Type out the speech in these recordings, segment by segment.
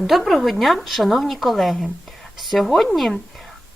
Доброго дня, шановні колеги! Сьогодні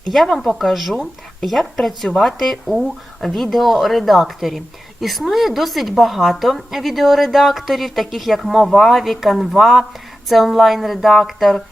я вам покажу, як працювати у відеоредакторі. Існує досить багато відеоредакторів, таких як Movavi, Canva, це онлайн-редактор, е,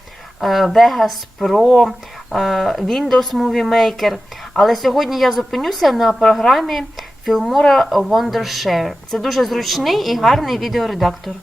Vegas Pro, е, Windows Movie Maker. Але сьогодні я зупинюся на програмі Filmora Wondershare. Це дуже зручний і гарний відеоредактор.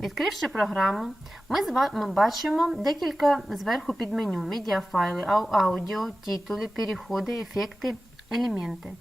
Відкривши програму, ми з вами бачимо декілька зверху під меню медіафайли, аудіо, титули, переходи, ефекти, елементи.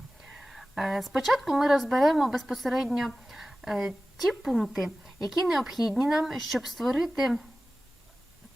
Е, Спочатку ми розберемо безпосередньо е, ті пункти, які необхідні нам, щоб створити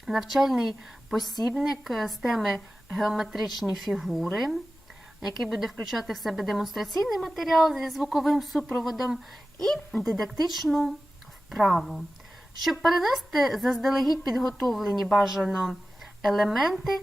навчальний посібник е, з теми геометричні фігури, який буде включати в себе демонстраційний матеріал зі звуковим супроводом і дидактичну вправу. Щоб перенести заздалегідь підготовлені бажано елементи,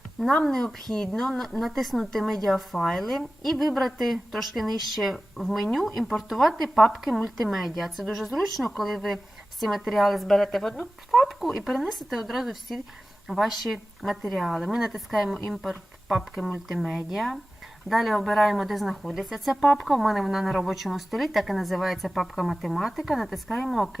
нам необхідно натиснути медіафайли і вибрати трошки нижче в меню імпортувати папки мультимедіа. Це дуже зручно, коли ви всі матеріали зберете в одну папку і перенесете одразу всі ваші матеріали. Ми натискаємо імпорт папки мультимедіа. Далі обираємо, де знаходиться ця папка. У мене вона на робочому столі, так і називається папка математика. Натискаємо ОК.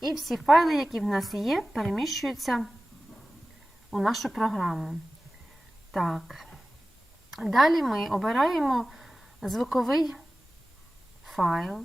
І всі файли, які в нас є, переміщуються у нашу програму. Так. Далі ми обираємо звуковий файл.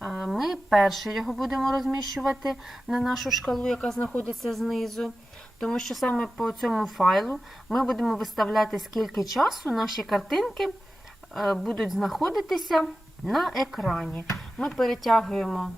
Е, Ми перше його будемо розміщувати на нашу шкалу, яка знаходиться знизу. Тому що саме по цьому файлу ми будемо виставляти, скільки часу наші картинки е, будуть знаходитися на екрані. Ми перетягуємо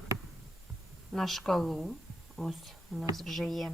на шкалу. Ось у нас вже є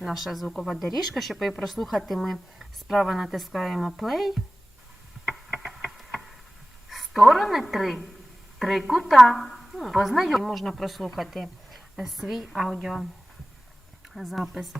наша звукова доріжка. Щоб її прослухати, ми справа натискаємо play. Сторони три. Три кута. Познайом. Можна прослухати свій аудіозапис.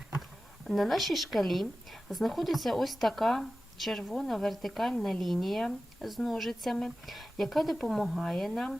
На нашій шкалі знаходиться ось така червона вертикальна лінія з ножицями, яка допомагає нам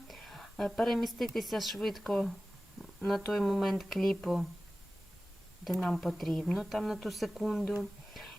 е, переміститися швидко на той момент кліпу, де нам потрібно, там на ту секунду,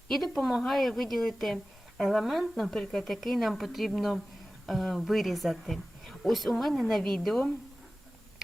і допомагає виділити елемент, наприклад, який нам потрібно е, вирізати. Ось у мене на відео,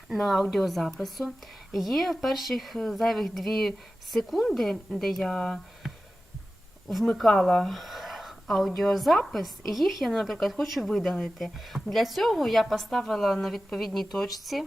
на аудіозапису, є перших е, зайвих 2 секунди, де я вмикала аудіозапис, і їх я, наприклад, хочу видалити. Для цього я поставила на відповідній точці.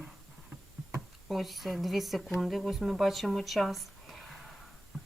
Ось 2 секунди, ось ми бачимо час.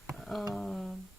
Е,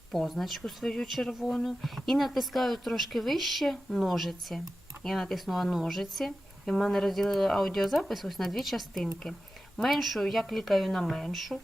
Позначку свою червону. І натискаю трошки вище ножиці. Я натиснула ножиці, і в мене розділили аудіозапис ось на дві частинки. Меншу я клікаю на меншу,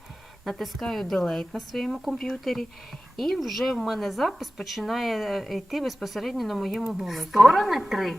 натискаю Delete на своєму комп'ютері, і вже в мене запис починає е, йти безпосередньо на моєму голосі. Сторони три.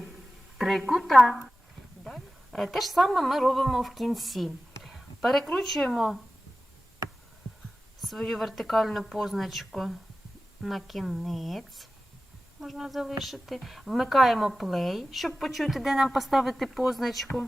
Три кута. Е, Те ж саме ми робимо в кінці. Перекручуємо свою вертикальну позначку на кінець. Можна залишити. Вмикаємо play, щоб почути, де нам поставити позначку.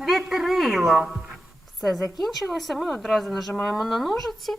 Вітрило. Все закінчилося. Ми одразу нажимаємо на ножиці.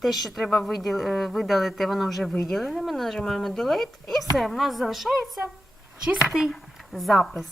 Те, що треба е, видалити, воно вже виділене. Ми нажимаємо Delete і все, в нас залишається чистий запис.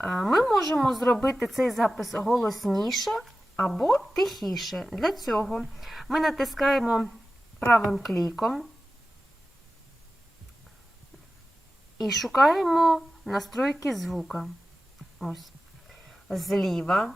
Е, Ми можемо зробити цей запис голосніше або тихіше. Для цього ми натискаємо правим кліком і шукаємо настройки звука. Ось. Зліва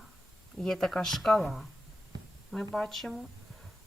є така шкала. Ми бачимо.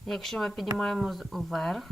Якщо ми піднімаємо вверх,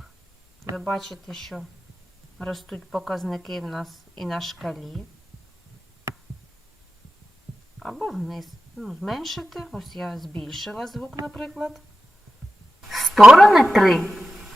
ви бачите, що ростуть показники в нас і на шкалі. Або вниз. Ну, зменшити. Ось я збільшила звук, наприклад. Сторони три.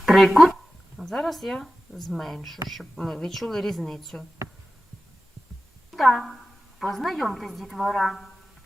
Три кута. А зараз я зменшу, щоб ми відчули різницю. Так, Познайомтесь, дітвора.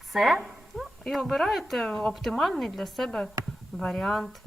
Це Ну, і обираєте оптимальний для себе варіант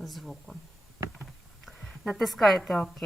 звуку. Натискаєте ОК,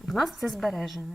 в нас це збережено.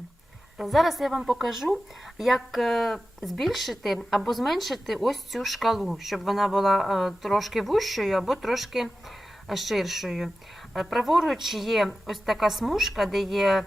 Зараз я вам покажу, як е, збільшити або зменшити ось цю шкалу, щоб вона була е, трошки вущою або трошки е, ширшою. Праворуч є ось така смужка, де є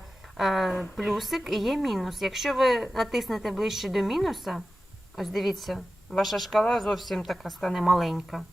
плюсик і є мінус. Якщо ви натиснете ближче до мінуса, ось дивіться, ваша шкала зовсім така стане маленька.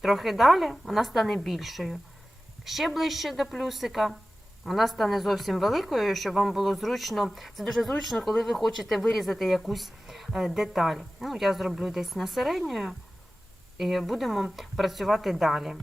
Трохи далі вона стане більшою. Ще ближче до плюсика. Вона стане зовсім великою, щоб вам було зручно. Це дуже зручно, коли ви хочете вирізати якусь е, деталь. Ну, я зроблю десь на середньою і будемо працювати далі.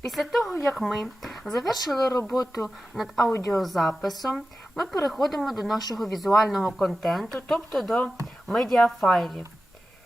Після того, як ми завершили роботу над аудіозаписом, ми переходимо до нашого візуального контенту, тобто до медіафайлів.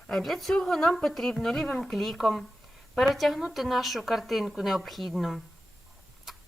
Е, Для цього нам потрібно лівим кліком перетягнути нашу картинку необхідну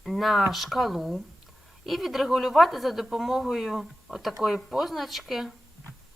на шкалу і відрегулювати за допомогою отакої позначки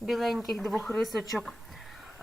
біленьких двох рисочок,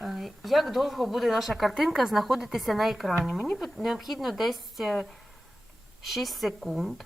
е, як довго буде наша картинка знаходитися на екрані. Мені необхідно десь е, 6 секунд.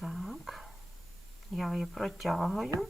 Так, я її протягую.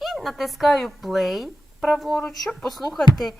І натискаю play праворуч, щоб послухати,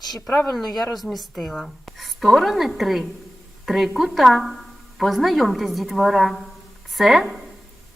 чи правильно я розмістила. Сторони три. Три кута. Познайомтесь, дітвора. Це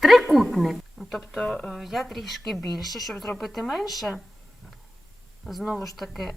трикутник. Тобто е, я трішки більше, щоб зробити менше. Знову ж таки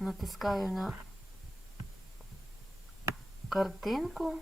натискаю на картинку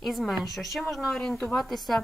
і зменшую. Ще можна орієнтуватися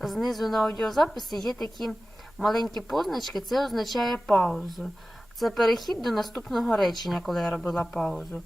знизу на аудіозаписі. Є такі маленькі позначки, це означає паузу. Це перехід до наступного речення, коли я робила паузу.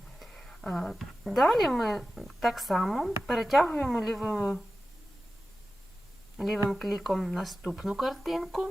Е, Далі ми так само перетягуємо лівою, лівим кліком наступну картинку.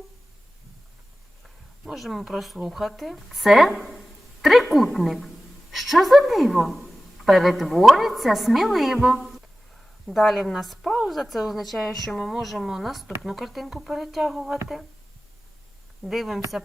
Можемо прослухати. Це трикутник. Що за диво? Перетвориться сміливо. Далі в нас пауза, це означає, що ми можемо наступну картинку перетягувати. Дивимося,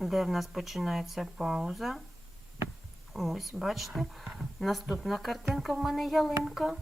де в нас починається пауза. Ось, бачите, наступна картинка в мене ялинка.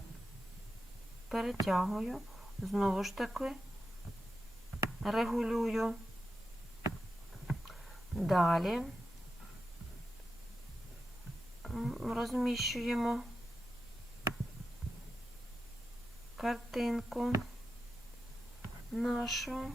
Перетягую. Знову ж таки регулюю. Далі розміщуємо картинку нашу.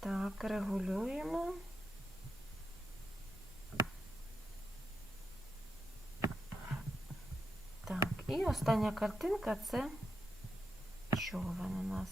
Так, регулюємо. Так, і остання картинка це човен у нас.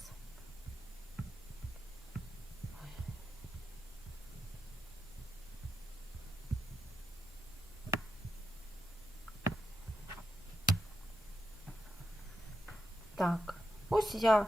Так, ось я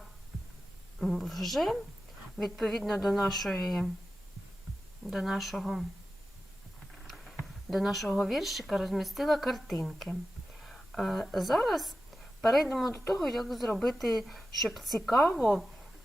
вже відповідно до нашої, до нашого, до нашого віршика розмістила картинки. Е, Зараз перейдемо до того, як зробити, щоб цікаво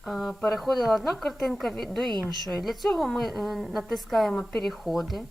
е, переходила одна картинка до іншої. Для цього ми е, натискаємо переходи.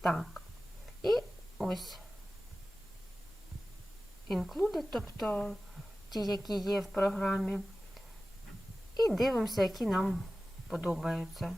Так. І ось included, тобто ті, які є в програмі. І дивимося, які нам подобаються.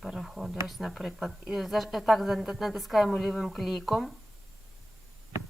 Переходи. Ось, наприклад. І Так, натискаємо лівим кліком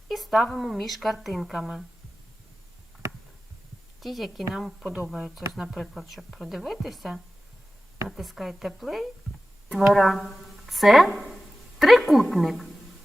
і ставимо між картинками. Ті, які нам подобаються. Ось, наприклад, щоб продивитися, натискаєте play. Твора. Це трикутник.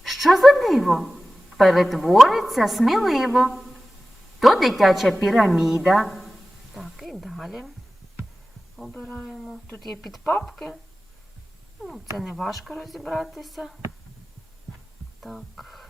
Що за диво? Перетвориться сміливо. То дитяча піраміда. Так, і далі обираємо. Тут є підпапки. Ну, це не важко розібратися. Так.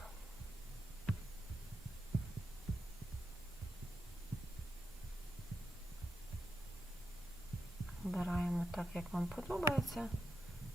Обираємо так, як вам подобається.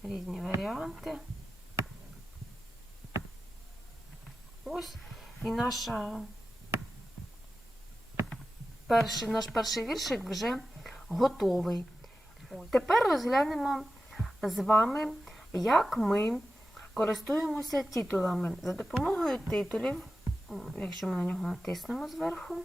Різні варіанти. Ось і наша перший, наш перший віршик вже готовий. Тепер розглянемо з вами, як ми користуємося титулами. За допомогою титулів якщо ми на нього натиснемо зверху,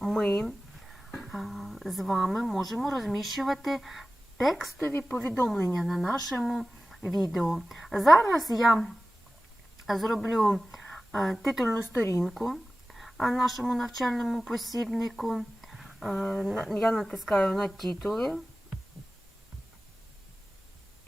ми з вами можемо розміщувати текстові повідомлення на нашому відео. Зараз я зроблю е, титульну сторінку е, нашому навчальному посібнику. Е, Я натискаю на титули.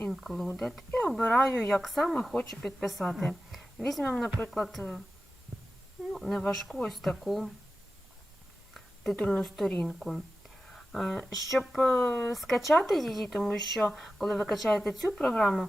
Included і обираю, як саме хочу підписати. Візьмемо, наприклад, е, ну, неважку ось таку титульну сторінку. Е, Щоб е, скачати її, тому що коли ви качаєте цю програму,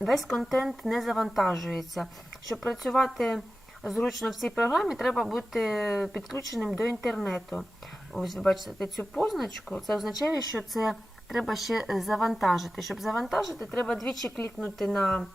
весь контент не завантажується. Щоб працювати зручно в цій програмі, треба бути підключеним до інтернету. Ось ви бачите цю позначку, це означає, що це треба ще завантажити. Щоб завантажити, треба двічі клікнути на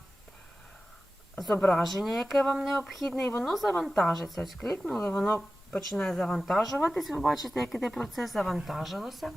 зображення, яке вам необхідне, і воно завантажиться. Ось клікнули, воно починає завантажуватись. Ви бачите, як іде процес, завантажилося.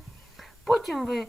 Потім ви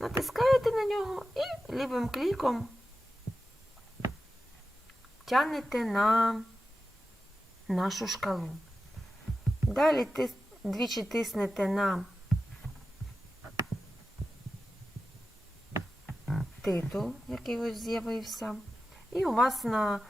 натискаєте на нього і лівим кліком тягнете на нашу шкалу. Далі тис, двічі тиснете на титул, який ось з'явився. І у вас на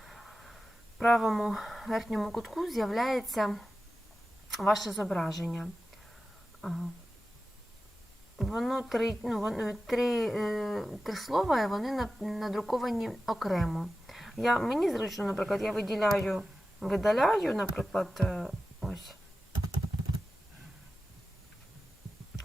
правому верхньому кутку з'являється ваше зображення. Воно три, ну, три, е, три слова, і вони надруковані окремо. Я, мені зручно, наприклад, я виділяю, видаляю, наприклад, е, ось.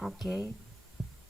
Окей.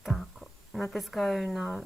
Так, натискаю на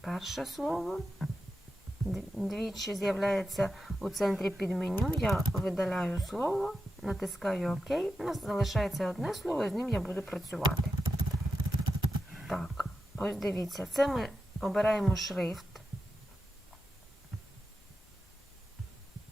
перше слово. Двічі з'являється у центрі під меню. Я видаляю слово, натискаю ОК. У нас залишається одне слово, і з ним я буду працювати. Так, ось дивіться, це ми обираємо шрифт,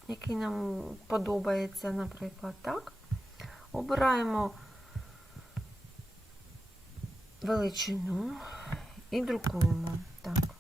який нам подобається, наприклад, так. Обираємо величину і друкуємо. Так.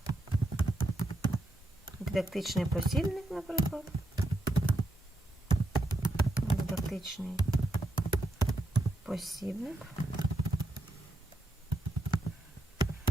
Дидактичний посібник, наприклад. Дидактичний посібник.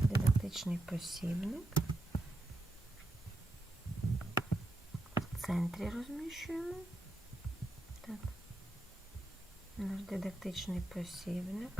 Дидактичний посібник. В центрі розміщуємо. Так. Наш дидактичний посібник.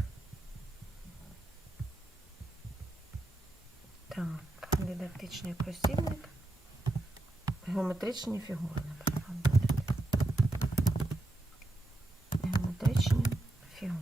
Так, дидактичний посібник. Геометричні фігури, наприклад. Геометричні фігури.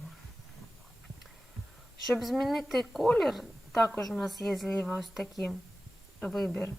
Щоб змінити колір, також у нас є зліва ось такий вибір,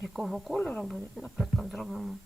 якого кольору буде. Наприклад, зробимо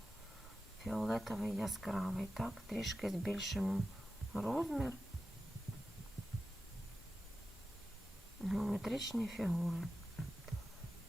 фіолетовий яскравий. Так, трішки збільшимо розмір. Геометричні фігури.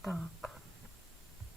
Так.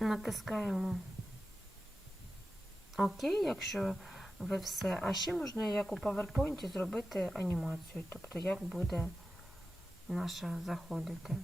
Натискаємо ОК, якщо ви все. А ще можна, як у PowerPoint, зробити анімацію. Тобто, як буде наша заходити.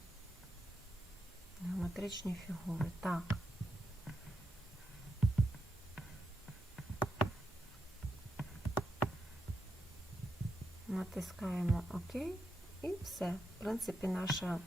Геометричні фігури. Так. Натискаємо ОК і все. В принципі, наша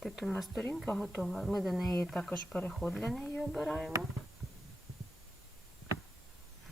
Титульна сторінка готова. Ми до неї також переход для неї обираємо.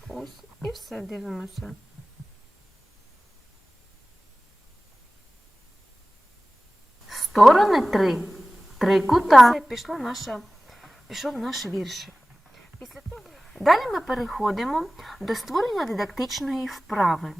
Ось, і все, дивимося. Сторони три. Три кута. Пішла наша, пішов наш віршик. Після того... Далі ми переходимо до створення дидактичної вправи.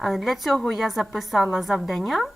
Е, Для цього я записала завдання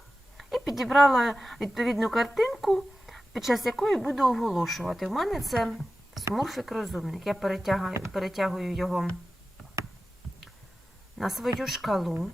підібрала відповідну картинку, під час якої буду оголошувати. У мене це смурфик розумник. Я перетягую, перетягую його на свою шкалу.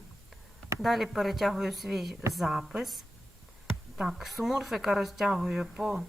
Далі перетягую свій запис. Так, смурфика розтягую по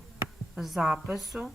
запису.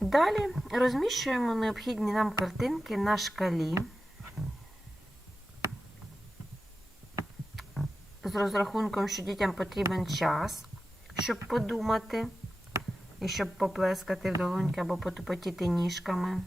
Далі розміщуємо необхідні нам картинки на шкалі з розрахунком, що дітям потрібен час, щоб подумати. і щоб поплескати в долоньки або потупотіти ніжками.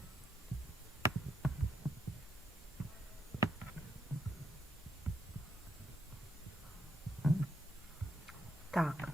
Так,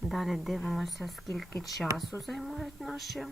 далі дивимося, скільки часу займають наші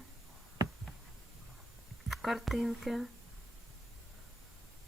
картинки.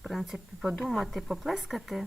В принципі, подумати, поплескати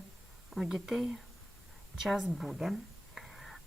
у дітей час буде.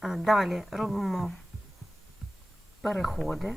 Е, Далі робимо переходи,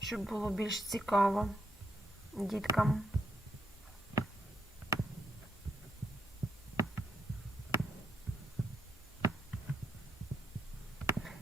щоб було більш цікаво діткам.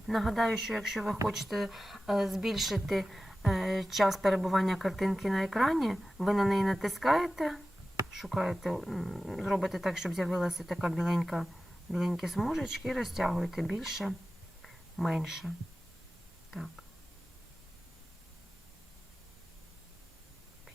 Нагадаю, що якщо ви хочете е, збільшити е, час перебування картинки на екрані, ви на неї натискаєте, шукаєте, зробите так, щоб з'явилася така біленька, біленькі смужечки і розтягуєте більше, менше. Так.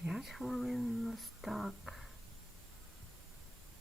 5 хвилин ось так.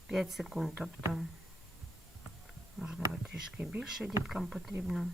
5 секунд, тобто, можливо, трішки більше діткам потрібно.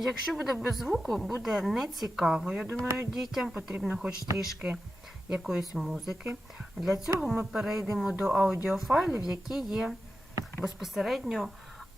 Якщо буде без звуку, буде не цікаво. Я думаю, дітям потрібно хоч трішки якоїсь музики. Для цього ми перейдемо до аудіофайлів, які є безпосередньо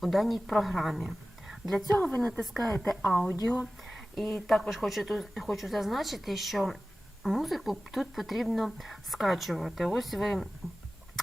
у даній програмі. Для цього ви натискаєте аудіо, і також хочу, хочу зазначити, що музику тут потрібно скачувати. Ось ви,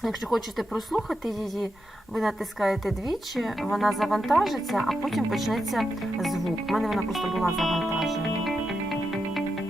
якщо хочете прослухати її, ви натискаєте двічі, вона завантажиться, а потім почнеться звук. У мене вона просто була завантажена.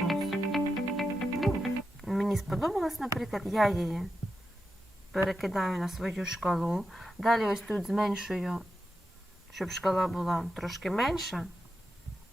Ось. Ну, мені сподобалось, наприклад, я її перекидаю на свою шкалу. Далі ось тут зменшую, щоб шкала була трошки менша,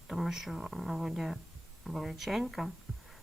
тому що мелодія величенька.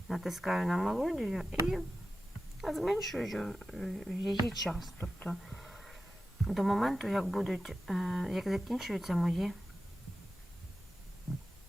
Натискаю на мелодію і зменшую е, її час. Тобто до моменту, як будуть, е, як закінчуються мої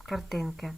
картинки.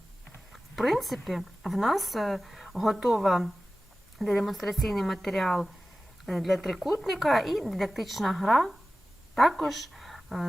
В принципі, в нас е, готова демонстраційний матеріал для трикутника і дидактична гра, також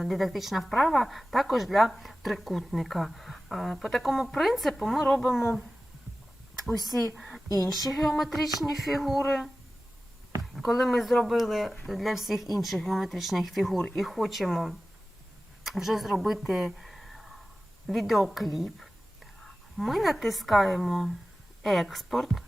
дидактична вправа також для трикутника. По такому принципу ми робимо усі інші геометричні фігури. Коли ми зробили для всіх інших геометричних фігур і хочемо вже зробити відеокліп, ми натискаємо експорт. Е,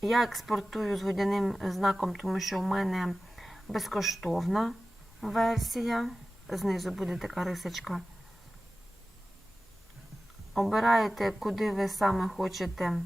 Я експортую з водяним знаком, тому що у мене безкоштовна версія. Знизу буде така рисочка. Обираєте, куди ви саме хочете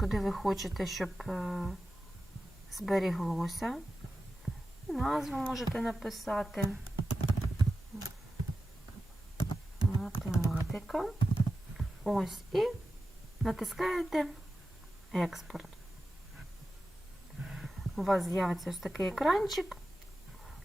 куди ви хочете, щоб е, зберіглося. Назву можете написати. Математика. Ось і натискаєте експорт. У вас з'явиться ось такий екранчик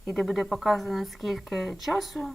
і де буде показано, скільки часу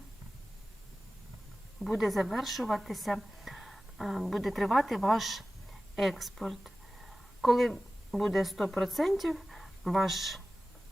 буде завершуватися, е, буде тривати ваш експорт. Коли буде 100%, ваш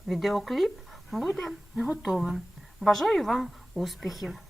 відеокліп буде готовим. Бажаю вам успіхів!